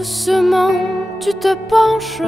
Doucement, tu te penches.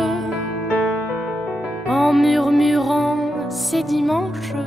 En murmurant ces dimanches.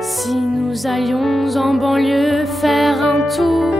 Si nous allions en banlieue faire un tour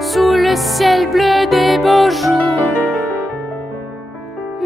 sous le ciel bleu des beaux jours,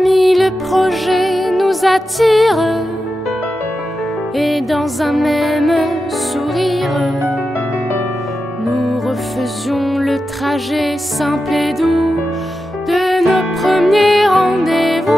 mille projets nous attirent. Et dans un même sourire, nous refaisions le trajet simple et doux de nos premiers rendez-vous.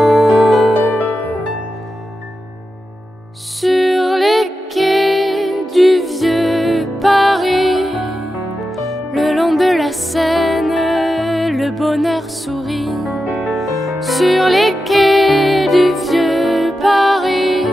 Sur les quais du vieux Paris, le long de la Seine, le bonheur sourit. Sur les quais du vieux Paris,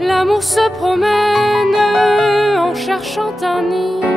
l'amour se promène en cherchant un nid.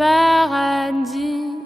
Paradis.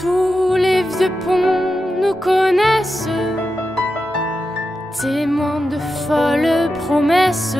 Tous les vieux ponts nous connaissent, témoins de folles promesses,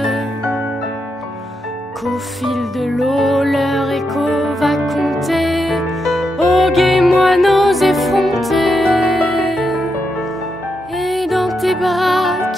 qu'au fil de l'eau leur écho va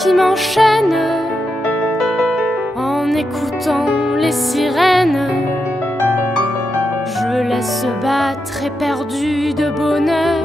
qui m'enchaînent, en écoutant les sirènes, je laisse battre éperdu de bonheur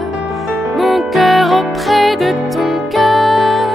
mon cœur auprès de ton cœur.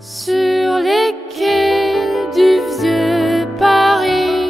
Sur les quais du vieux Paris,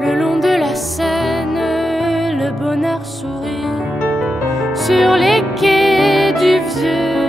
le long de la Seine, le bonheur sourit. Sur les quais du vieux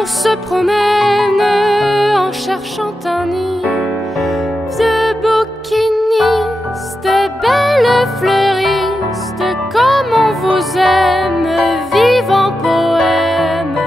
on se promène en cherchant un nid de bouquinistes, de belles fleuristes, comme on vous aime, vivant poème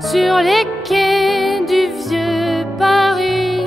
sur les quais du vieux Paris,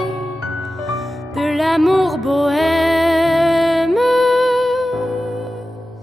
de l'amour bohème,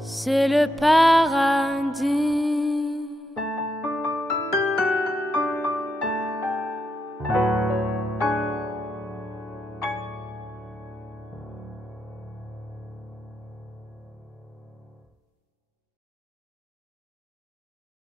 c'est le paradis.